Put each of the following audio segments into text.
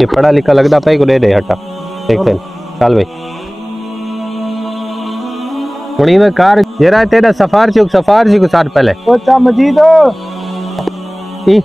ये पढ़ा लिखा लगता पाई को दे दे हटा। एक दिन चल भाई। कुड़ी में कार जरा तेरा सफार चुक सफार जी को साथ पहले। ओ चा मजीद। ई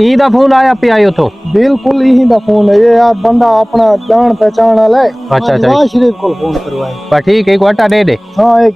ई दा फ़ोन आया पे आयो तो बिल्कुल यही दा फ़ोन है ये यार बंदा अपना जान पहचान वाला है। अच्छा, अच्छा। शरीफ को फ़ोन करवाए। पर ठीक है एक वटा दे दे। हाँ एक।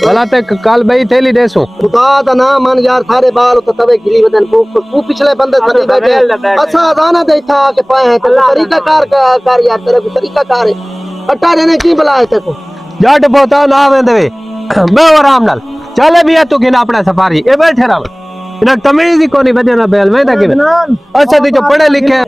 ભલા તે કાલ બઈ થેલી દેસુ ખુદા તા ના મન યાર થારે બાલ તો તવે ગરી વદન કો કો પિછલે બંદે સરી બેઠે અસા આના દે થા કે પાએ તો તરીકા કાર કાર યાર તેરે કો તરીકા કાર અટારે ને કી બલાય તે કો જટ પોતા ના આવે દેવે બે આરામ નાલ ચાલે બિયા તું કે આપણે સફારી એ બેઠે રામ ઇના તમિલ દી કોની બજે ના બેલ મેં તા કે અચ્છા તી જો પડે लिखे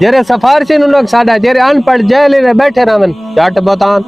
जेरे सफारशी नु साडा जेरे अनपढ़ जेल रे बैठे रावन जट बतान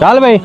चल भाई।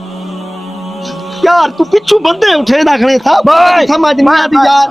यार तू पिछू बंदे उठे रखने था। भाई। समझ नहीं आती यार।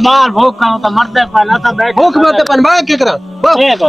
बार भूख करो तो मरते पर ना तो बैठ। भूख मत पन बा के करा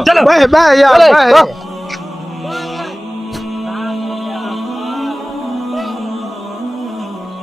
चलो। बह बह यार चले, बह हाँ।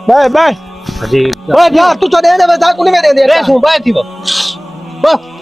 बह बह ओए यार तू तो दे दे बता कुने में दे दे रेसू बाय थी वो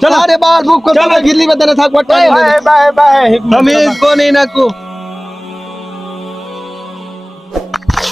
चल। अरे बाल भूख को तवे गिली बदन था को बह बह बह तमीज कोनी ना को।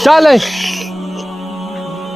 चल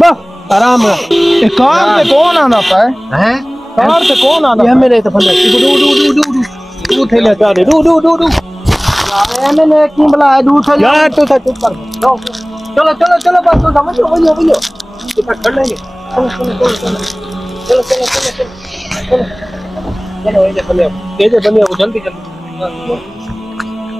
बस आराम कार पे कौन आना पाए हैं? कार पे कौन आना ये मेरे तो फंदा डू डू डू डू डू डू थैले चाह दे डू डू डू डू मैंने क्यों बुलाया? से यार तू सा चुप कर। चलो चलो चलो बस तू समझ लो वही वही इतना कर लेंगे। चलो चलो चलो चलो। चलो चलो चलो चलो ये बनिया जल्दी जल्दी।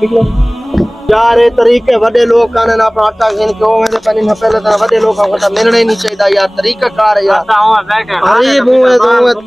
ठीक है। यार ये तरीके वडे लोग काने ना अपना आटा घेन के ओवे से पनी न पहले तो वडे लोग को तो मिलने नहीं चाहिए यार तरीका कार यार। आता हूँ बैठे गरीब हूँ तो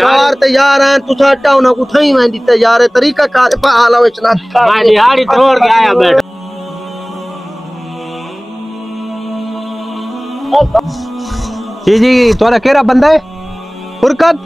कार ते यार हैं तू हटा ना कुछ ही मैं दीते यार ये तरीका कार पा आला इतना मैं दिहाड़ी तोड़ के आया बैठ। जी जी तुम्हारा केरा बंदा है? फुरकत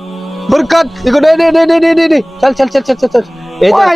फुरकत इको दे दे दे दे दे दे दे। चल चल चल चल चल चल। तो-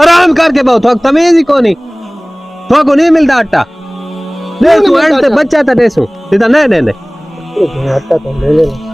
आराम करके बहुत थोक तमीज ही कोनी। थोको नहीं मिलता आटा। देखो बच्चा था देसो सीधा नहीं नहीं नहीं आटा तो ले ले।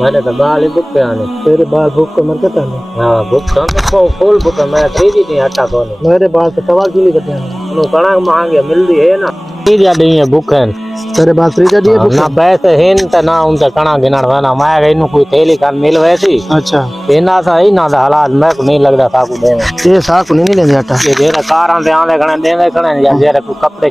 मैंने तो बाल ही बुक आने। तेरे बाल बुक को मर के ताने हाँ बुक तो मैं को फुल बुक मैं खरीदी नहीं आटा को मेरे बाल तो तवा लिए करते हैं उन्होंने कणा मांगे मिलती है ना। ત્રીજા દઈએ ભૂખેન તારે બા ત્રીજા દઈએ ના બેસે હેન તે ના ઉન તે કણા ગિનાડ વાના માયા ગઈ નું કોઈ થેલી કાન મિલવે થી અચ્છા એના સા ઈ ના દા હાલાત મેં કો નહીં લગડા સાકુ દેવે એ સાકુ નહીં લેને આટા એ જેરે કારાં દે આલે ગણે દેવે ગણે યા જેરે કોઈ કપડે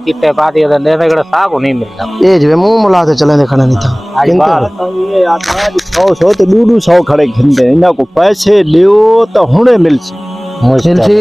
ચીટે પાતી દે દેવે ગણે સાકુ નહીં મિલતા એ જ વે મું મલા તો ચલે ખણે નહીં થા આજ બાર એ આ સૌ સૌ તો ડૂડુ સૌ ખડે ખિંદે એના કો પૈસે લેવો તો હુણે મિલશે મુશ્કેલ છે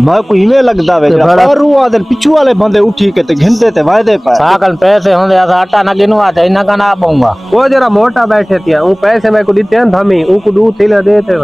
मैं को इमे लगदा वे पर आदर पिछू वाले बंदे उठी के ते घिंदे ते वायदे पर साकल पैसे होंदे असा आटा ना गिनवा ते इना का ना पाऊँगा वो जरा मोटा बैठे थे ऊ पैसे मैं को दीते हैं थमी ऊ को दू थैले दे थे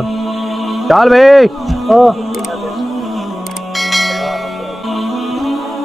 चल भाई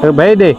ए भाई दे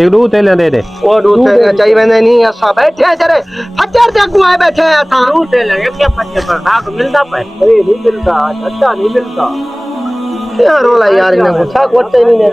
एक दू थैले दे दे वो दूसरे चाहिए मैंने नहीं ऐसा बैठे हैं जरे हज़ार तक गुआए बैठे हैं था दूसरे लगे के पच्चे पर साक मिलता पे अरे नहीं मिलता अच्छा नहीं मिलता क्या रोला यार इन्हें कुछ। कोटे नहीं ने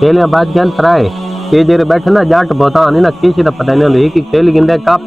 खेल में बात गन तराए ये जेरे बैठना जाट बोता नहीं ना किसी दा पता नहीं होई कि खेल गिंदे कप।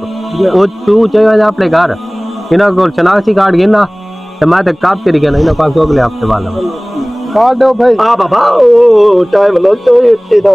ओ तू चाहिए आपले घर। इना को शनाख्ती कार्ड गिना तो मैं तो काप के रिके नहीं ना पास अगले हफ़्ते वाला काट दो भाई। हाँ बाबा ओ चाय वाला मतलब तो ये तो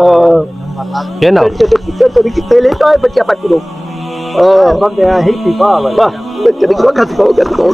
के ना। किसे तो किसे ले तो बच्चा पाटी लो ओ बंदे ही पीपा वाला बच्चे को खत को खत को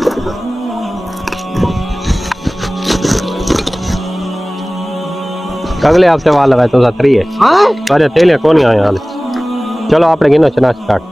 અગલે હફતે વાલ હવે તો ત્રીએ અરે થેલે કોની આયા चलो आपने गिनो चना स्टार्ट।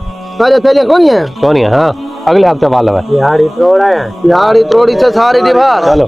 अरे અરે कौन है कौन है હા हाँ, अगले हफ़्ते वाला है। यारी त्रोड़ा है। यारी त्रोड़ी से सारी दीवार चलो।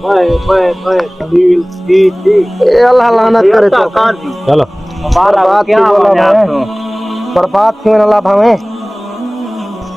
अल्लाह लानत करे तो। चलो। बार बात क्या बोला बर्बाद क्यों ना लाभ हमें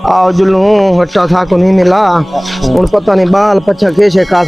आओ जुलू हट्टा था को नहीं मिला। उन पता नहीं बाल पछा कैसे का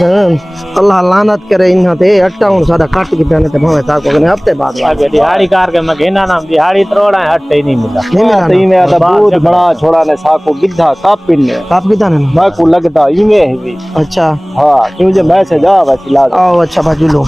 अल्लाह लानत करे इन्हा ते हट्टा उन सादा काट के पहने ते भावे था को ने हफ़्ते बाद दिहाड़ी कार के मैं घेना नाम दिहाड़ी तरोड़ा है हट ही नहीं मिला। नहीं मिला ती में आता बहुत बड़ा छोड़ा ने साको गिद्धा कापिन ने। आप किधर है मैं को लगता इमे ही। भी अच्छा। हाँ क्यों जे मैसेज आ वैसी लाज। आओ अच्छा बाजू लो।